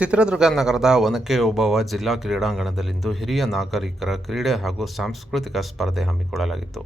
ಚಿತ್ರದುರ್ಗ ನಗರದ ಒನಕೆ ಓಬವ್ವ ಜಿಲ್ಲಾ ಕ್ರೀಡಾಂಗಣದಲ್ಲಿಂದು ಹಿರಿಯ ನಾಗರಿಕರ ಕ್ರೀಡೆ ಹಾಗೂ ಸಾಂಸ್ಕೃತಿಕ ಸ್ಪರ್ಧೆ ಹಮ್ಮಿಕೊಳ್ಳಲಾಗಿತ್ತು.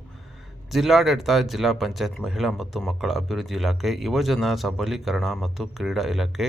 ಜಿಲ್ಲಾಡಳಿತ, ಜಿಲ್ಲಾ ಪಂಚಾಯತ್ ಮಹಿಳಾ ಮತ್ತು ಮಕ್ಕಳ ಅಭಿವೃದ್ಧಿ ಇಲಾಖೆ, ಯುವಜನ ಸಬಲೀಕರಣ ಮತ್ತು ಕ್ರೀಡಾ ಇಲಾಖೆ,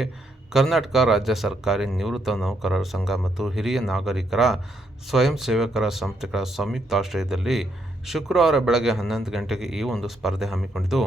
ಕರ್ನಾಟಕ ರಾಜ್ಯ ಸರ್ಕಾರಿ ನಿವೃತ್ತ ನೌಕರರ ಸಂಘ ಮತ್ತು ಹಿರಿಯ ನಾಗರಿಕರ ಸ್ವಯಂ ಸೇವಕರ ಸಂಸ್ಥೆಗಳ ಸಂಯುಕ್ತಾಶ್ರಯದಲ್ಲಿ ಶುಕ್ರವಾರ ಬೆಳಗ್ಗೆ ಹನ್ನೊಂದು ಗಂಟೆಗೆ ಈ ಒಂದು ಸ್ಪರ್ಧೆ ಹಮ್ಮಿಕೊಂಡಿದ್ದು,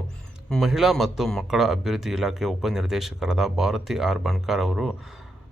ಮಹಿಳಾ ಮತ್ತು ಮಕ್ಕಳ ಅಭಿವೃದ್ಧಿ ಇಲಾಖೆ ಉಪನಿರ್ದೇಶಕರಾದ ಭಾರತಿ ಆರ್ ಬಣ್ಕಾರ್ ಅವರು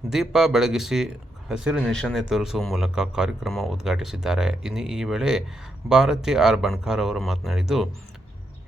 ದೀಪ ಬೆಳಗಿಸಿ ಹಸಿರು ನಿಶಾನೆ ತೋರಿಸುವ ಮೂಲಕ ಕಾರ್ಯಕ್ರಮ ಉದ್ಘಾಟಿಸಿದ್ದಾರೆ. ಇನ್ನು ಈ ವೇಳೆ ಭಾರತಿ ಆರ್ ಬಣ್ಕಾರ್ ಅವರು ಮಾತನಾಡಿದ್ದು,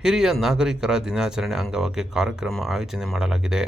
ಹಿರಿಯ ನಾಗರಿಕರ ದಿನಾಚರಣೆ ಅಂಗವಾಗಿ ಕಾರ್ಯಕ್ರಮ ಆಯೋಜನೆ ಮಾಡಲಾಗಿದೆ.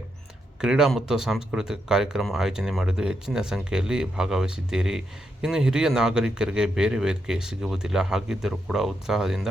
ಕ್ರೀಡಾ ಮತ್ತು ಸಾಂಸ್ಕೃತಿಕ ಕಾರ್ಯಕ್ರಮ ಆಯೋಜನೆ ಮಾಡಿದ್ದು ಹೆಚ್ಚಿನ ಸಂಖ್ಯೆಯಲ್ಲಿ ಭಾಗವಹಿಸಿದ್ದೀರಿ. ಇನ್ನು ಹಿರಿಯ ನಾಗರಿಕರಿಗೆ ಬೇರೆ ವೇದಿಕೆ ಸಿಗುವುದಿಲ್ಲ. ಹಾಗಿದ್ದರೂ ಕೂಡ ಉತ್ಸಾಹದಿಂದ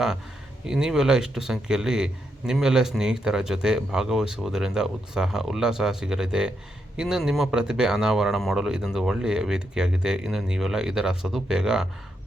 ನೀವೆಲ್ಲ ಇಷ್ಟು ಸಂಖ್ಯೆಯಲ್ಲಿ ನಿಮ್ಮೆಲ್ಲ ಸ್ನೇಹಿತರ ಜೊತೆ ಭಾಗವಹಿಸುವುದರಿಂದ ಉತ್ಸಾಹ, ಉಲ್ಲಾಸ ಸಿಗಲಿದೆ. ಇನ್ನು ನಿಮ್ಮ ಪ್ರತಿಭೆ ಅನಾವರಣ ಮಾಡಲು ಇದೊಂದು ಒಳ್ಳೆಯ ವೇದಿಕೆಯಾಗಿದೆ. ಇನ್ನು ನೀವೆಲ್ಲ ಇದರ ಸದುಪಯೋಗ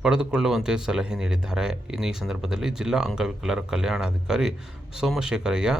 ಪಡೆದುಕೊಳ್ಳುವಂತೆ ಸಲಹೆ ನೀಡಿದ್ದಾರೆ. ಇನ್ನು ಈ ಸಂದರ್ಭದಲ್ಲಿ ಜಿಲ್ಲಾ ಅಂಗವಿಕಲರ ಕಲ್ಯಾಣಾಧಿಕಾರಿ ಸೋಮಶೇಖರಯ್ಯ,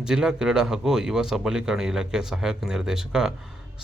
ಜಿಲ್ಲಾ ಕ್ರೀಡಾ ಹಾಗೂ ಯುವ ಸಬಲೀಕರಣ ಇಲಾಖೆ ಸಹಾಯಕ ನಿರ್ದೇಶಕ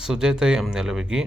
ಸುಜೇತ ಎಂ ನೆಲವಿಗಿ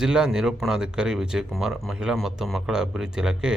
ಜಿಲ್ಲಾ ನಿರೂಪಣಾಧಿಕಾರಿ ವಿಜಯಕುಮಾರ್, ಮಹಿಳಾ ಮತ್ತು ಮಕ್ಕಳ ಅಭಿವೃದ್ಧಿ ಇಲಾಖೆ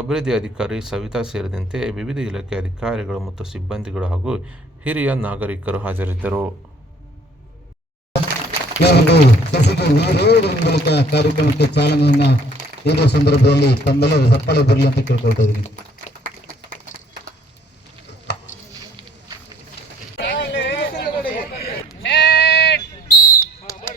ಅಭಿವೃದ್ಧಿ ಅಧಿಕಾರಿ ಸವಿತಾ ಸೇರಿದಂತೆ ವಿವಿಧ ಇಲಾಖೆ ಅಧಿಕಾರಿಗಳು ಮತ್ತು ಸಿಬ್ಬಂದಿಗಳು ಹಾಗೂ ಹಿರಿಯ ನಾಗರಿಕರು ಹಾಜರಿದ್ದರು. ಕಾರ್ಯಕ್ರಮಕ್ಕೆ ಚಾಲನೆಯನ್ನ ಸಂದರ್ಭದಲ್ಲಿ ತಮ್ಮೆಲ್ಲರೂ ಸಪ್ಪಳೆ ಬರಲಿ ಅಂತ ಕೇಳ್ಕೊಳ್ತಾ ಇದ್ದೀನಿ.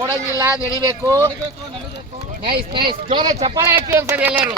ಓಡಂಗಿಲ್ಲ ನಡಿಬೇಕು. ನೈಸ್ ನೈಸ್ ಜೋರ ಚಪ್ಪಾಳೆ ಹಾಕಿ ಒಂದ್ಸರಿ ಎಲ್ಲರೂ.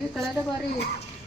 ಕಳೆದ ಬಾರಿ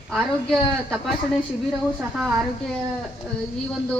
ಆರೋಗ್ಯ ತಪಾಸಣೆ ಶಿಬಿರವೂ ಸಹ ಆರೋಗ್ಯ ಈ ಒಂದು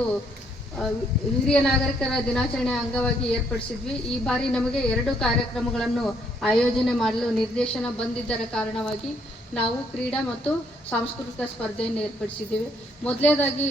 ಹಿರಿಯ ನಾಗರಿಕರ ದಿನಾಚರಣೆ ಅಂಗವಾಗಿ ಏರ್ಪಡಿಸಿದ್ವಿ. ಈ ಬಾರಿ ನಮಗೆ ಎರಡು ಕಾರ್ಯಕ್ರಮಗಳನ್ನು ಆಯೋಜನೆ ಮಾಡಲು ನಿರ್ದೇಶನ ಬಂದಿದ್ದರ ಕಾರಣವಾಗಿ ನಾವು ಕ್ರೀಡಾ ಮತ್ತು ಸಾಂಸ್ಕೃತಿಕ ಸ್ಪರ್ಧೆಯನ್ನು ಏರ್ಪಡಿಸಿದ್ದೇವೆ. ಮೊದಲೇದಾಗಿ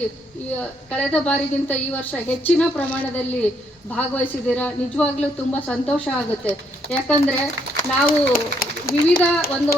ಕಳೆದ ಬಾರಿಗಿಂತ ಈ ವರ್ಷ ಹೆಚ್ಚಿನ ಪ್ರಮಾಣದಲ್ಲಿ ಭಾಗವಹಿಸಿದ್ದೀರಾ? ನಿಜವಾಗ್ಲೂ ತುಂಬ ಸಂತೋಷ ಆಗುತ್ತೆ. ಯಾಕಂದರೆ ನಾವು ವಿವಿಧ ಒಂದು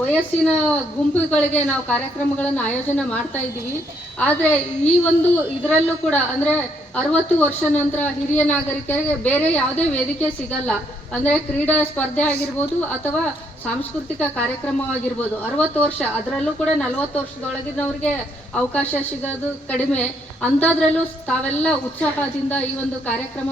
ವಯಸ್ಸಿನ ಗುಂಪುಗಳಿಗೆ ನಾವು ಕಾರ್ಯಕ್ರಮಗಳನ್ನು ಆಯೋಜನೆ ಮಾಡ್ತಾ ಇದ್ದೀವಿ. ಆದರೆ ಈ ಒಂದು ಇದರಲ್ಲೂ ಕೂಡ, ಅಂದರೆ ಅರವತ್ತು ವರ್ಷ ನಂತರ ಹಿರಿಯ ನಾಗರಿಕರಿಗೆ ಬೇರೆ ಯಾವುದೇ ವೇದಿಕೆ ಸಿಗಲ್ಲ. ಅಂದರೆ ಕ್ರೀಡಾ ಸ್ಪರ್ಧೆ ಆಗಿರ್ಬೋದು ಅಥವಾ ಸಾಂಸ್ಕೃತಿಕ ಕಾರ್ಯಕ್ರಮವಾಗಿರ್ಬೋದು. ಅರವತ್ತು ವರ್ಷ, ಅದರಲ್ಲೂ ಕೂಡ ನಲವತ್ತು ವರ್ಷದೊಳಗಿನವ್ರಿಗೆ ಅವಕಾಶ ಸಿಗೋದು ಕಡಿಮೆ. ಅಂಥದ್ರಲ್ಲೂ ತಾವೆಲ್ಲ ಉತ್ಸಾಹದಿಂದ ಈ ಒಂದು ಕಾರ್ಯಕ್ರಮ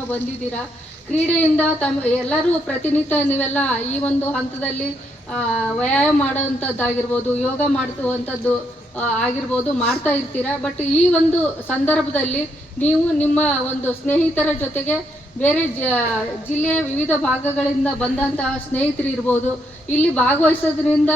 ಬಂದಿದ್ದೀರಾ? ಕ್ರೀಡೆಯಿಂದ ತಮ್ಮ ಎಲ್ಲರೂ ಪ್ರತಿನಿತ್ಯ ನೀವೆಲ್ಲ ಈ ಒಂದು ಹಂತದಲ್ಲಿ ವ್ಯಾಯಾಮ ಮಾಡೋವಂಥದ್ದಾಗಿರ್ಬೋದು ಯೋಗ ಮಾಡುವಂಥದ್ದು ಆಗಿರ್ಬೋದು, ಮಾಡ್ತಾ ಇರ್ತೀರಾ? ಬಟ್ ಈ ಒಂದು ಸಂದರ್ಭದಲ್ಲಿ ನೀವು ನಿಮ್ಮ ಒಂದು ಸ್ನೇಹಿತರ ಜೊತೆಗೆ ಬೇರೆ ಜ, ಜಿಲ್ಲೆಯ ವಿವಿಧ ಭಾಗಗಳಿಂದ ಬಂದಂತಹ ಸ್ನೇಹಿತರು ಇರ್ಬೋದು, ಇಲ್ಲಿ ಭಾಗವಹಿಸೋದ್ರಿಂದ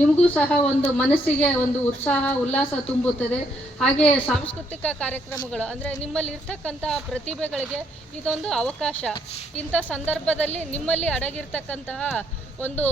ನಿಮಗೂ ಸಹ ಒಂದು ಮನಸ್ಸಿಗೆ ಒಂದು ಉತ್ಸಾಹ, ಉಲ್ಲಾಸ ತುಂಬುತ್ತದೆ. ಹಾಗೆ ಸಾಂಸ್ಕೃತಿಕ ಕಾರ್ಯಕ್ರಮಗಳು, ಅಂದರೆ ನಿಮ್ಮಲ್ಲಿ ಇರ್ತಕ್ಕಂತಹ ಪ್ರತಿಭೆಗಳಿಗೆ ಇದೊಂದು ಅವಕಾಶ. ಇಂಥ ಸಂದರ್ಭದಲ್ಲಿ ನಿಮ್ಮಲ್ಲಿ ಅಡಗಿರ್ತಕ್ಕಂತಹ ಒಂದು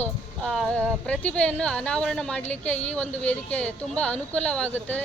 ಪ್ರತಿಭೆಯನ್ನು ಅನಾವರಣ ಮಾಡಲಿಕ್ಕೆ ಈ ಒಂದು ವೇದಿಕೆ ತುಂಬ ಅನುಕೂಲವಾಗುತ್ತೆ.